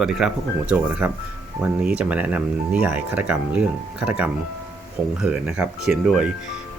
สวัสดีครับพวกผมโจนะครับ วันนี้จะมาแนะนำนิยายฆาตกรรมเรื่องฆาตกรรมหงเหินนะครับ เขียนโดย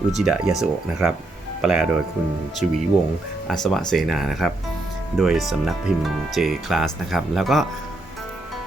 อุจิดะยาสุโอะนะครับ แปลโดยคุณชวีวงศ์อาสวะเสนานะครับ โดยสำนักพิมพ์ J Class นะครับ แล้วก็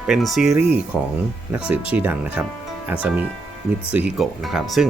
เป็นซีรีส์ของนักสืบชื่อดังนะครับอาซามิมิตซึฮิโกะนะครับ ซึ่ง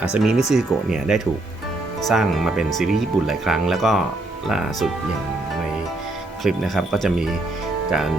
อาซามิมิตซึฮิโกะเนี่ยได้ถูกสร้างมาเป็นซีรีส์ญี่ปุ่นหลายครั้ง แล้วก็ล่าสุดอย่างในคลิปนะครับก็จะมีการ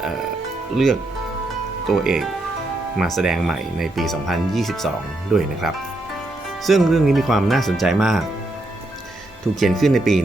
เเลือกตัวเอกมาแสดงใหม่ในปี 2022 ด้วยนะครับ ซึ่งเรื่องนี้มีความน่าสนใจมาก ถูกเขียนขึ้นในปี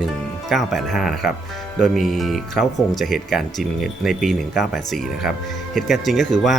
1985 นะครับ โดยมีเคล้าคงจากเหตุการณ์จริงในปี 1984 นะครับ เหตุการณ์จริงก็คือว่า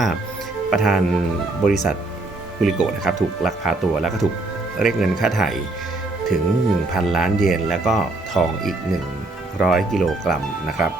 ประธานบริษัทกุริโกนะครับถูกลักพาตัวแล้วก็ถูกเรียกเงินค่าไถ่ถึง 1,000 ล้านเยน แล้วก็ทองอีก 100 กิโลกรัมนะครับ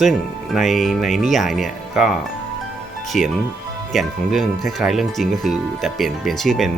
ซึ่งในในนิยายเนี่ยก็เขียนแก่นของเรื่องคล้ายๆเรื่องจริงก็คือ แต่เปลี่ยนเปลี่ยนชื่อเป็น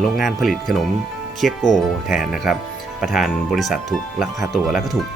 โรงงานผลิตขนมเคียโกแทนนะครับ ประธานบริษัทถูกลักพาตัวแล้วก็ถูก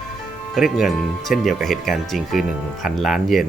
เรียกเงินเช่นเดียวกับเหตุการณ์จริงคือ 1,000 ล้านเยน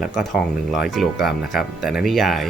แล้วก็ทอง 100 กิโลกรัมนะครับ แต่ในนิยาย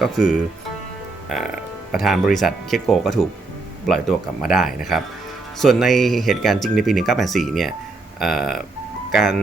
ก็คืออประธานบริษัทเคียโกก็ถูกปล่อยตัวกลับมาได้นะครับ ส่วนในเหตุการณ์จริงในปี 1984 เนี่ยเอ่อ การ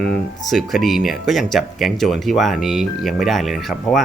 สืบคดีเนี่ยก็ยังจับแก๊งโจรที่ว่านี้ยังไม่ได้เลยนะครับ เพราะว่า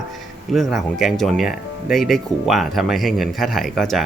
เรื่องราวของแก๊งโจรเนี่ยได้ได้ขู่ว่าถ้าไม่ให้เงินค่าไถ่ก็จะ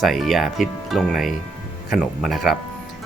ใส่ยาพิษลงในขนมมานะครับ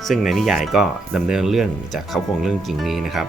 ซึ่งในนิยายก็ดำเนินเรื่องจากเขาคงเรื่องจริงนี้นะครับ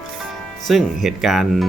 ซึ่งเหตุการณ์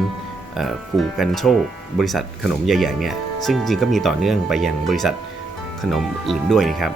ขู่กันโชค บริษัทขนมใหญ่ๆเนี่ยซึ่งจริงก็มีต่อเนื่องไปยังบริษัทขนมอื่นด้วยนะครับ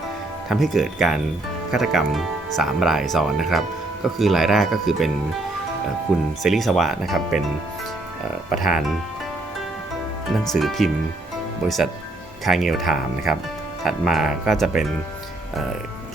ทำให้เกิดการฆาตกรรม 3 รายซ้อนนะครับ ก็คือรายแรกก็คือเป็น คุณเซริสวะนะครับเป็นประธานหนังสือพิมพ์ บริษัทคาเงลไทม์นะครับถัดมาก็จะเป็น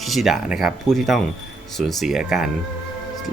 คิชิดะนะครับผู้ที่ต้องสูญเสียการ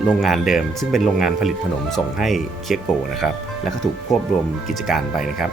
โรงงานเดิม ซึ่งเป็นโรงงานผลิตขนมส่งให้เคียโกนะครับแล้วก็ถูกควบรวมกิจการไปนะครับ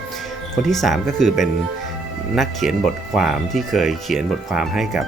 คนที่ 3 ก็คือเป็นนักเขียนบทความที่เคยเขียนบทความให้กับ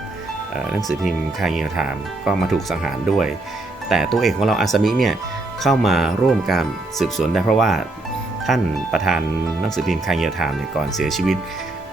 หนังสือพิมพ์คาเงลไทม์ก็มาถูกสังหารด้วย แต่ตัวเอกของเราอาซามิเนี่ย เข้ามาร่วมการสืบสวนได้เพราะว่าท่านประธานนังสือพิมพ์คาเงลไทม์เนี่ยก่อนเสียชีวิต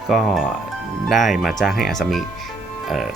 ก็ได้มาจ้างให้อาซามิ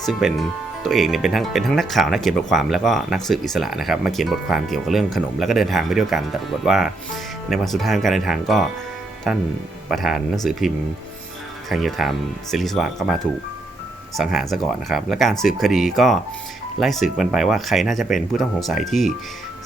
ซึ่งเป็นตัวเอกเนี่ยเป็นทั้งเป็นทั้งนักข่าวนักเขียนบทความแล้วก็นักสืบอิสระนะครับมาเขียนบทความเกี่ยวกับเรื่องขนม แล้วก็เดินทางไปด้วยกันแต่ปรากฏว่าในวันสุดท้ายของการเดินทางก็ท่านประธานหนังสือพิมพ์คังเยธามซิลิสวาก็มาถูก สังหารซะก่อนนะครับ และการสืบคดีก็ไล่สืบกันไปว่าใครน่าจะเป็นผู้ต้องสงสัยที่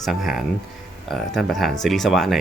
สังหารท่านประธานซิลิสวะใน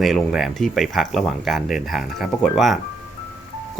ในโรงแรมที่ไปพักระหว่างการเดินทางนะครับ ปรากฏว่า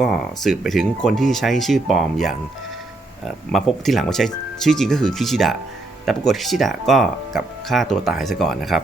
ก็สืบไปถึงคนที่ใช้ชื่อปลอมอย่างมาพบที่หลังว่าใช้ชื่อจริงก็คือคิชิดะ แต่ปรากฏคิชิดะก็กับฆ่าตัวตายซะก่อนนะครับ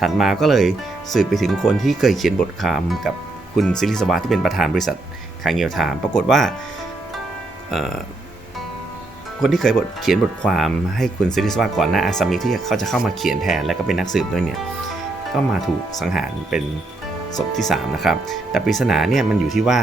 ถัดมาก็เลยสืบไปถึงคนที่เคยเขียนบทความกับคุณซิลิสวาที่เป็นประธานบริษัทคางเงียวไทม์ปรากฏว่า คนที่เคยบทเขียนบทความให้คุณซิลิสวาก่อนหน้าอาซามิที่เขาจะเข้ามาเขียนแทนแล้วก็เป็นนักสืบด้วยเนี่ยก็มาถูกสังหารเป็นศพที่ 3 นะครับ แต่ปริศนาเนี่ยมันอยู่ที่ว่า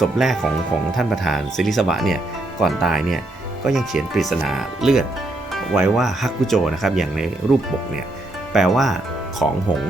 ศพแรกของของท่านประธานซิริสวะเนี่ยก่อนตายเนี่ยก็ยังเขียนปริศนาเลือดไว้ว่าฮักกุโจนะครับอย่างในรูปปกเนี่ยแปลว่าของหง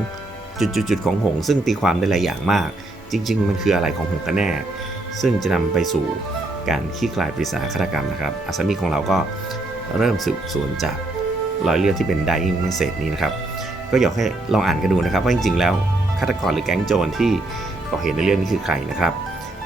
จุดๆของหง ซึ่งตีความได้หลายอย่างมาก จริง ๆ มันคืออะไรของหงกันแน่ ซึ่งจะนำไปสู่ การคลี่คลายปริศนาฆาตกรรมนะครับอาสามีของเราก็เริ่มสืบสวนจากรอยเลือดที่เป็น dying message นี้นะครับ ก็อยากให้ลองอ่านกันดูนะครับ ว่าจริงๆแล้วฆาตกรหรือแก๊งโจรที่ก่อเหตุในเรื่องนี้คือใครนะครับ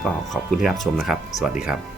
ก็ขอบคุณที่รับชมนะครับ สวัสดีครับ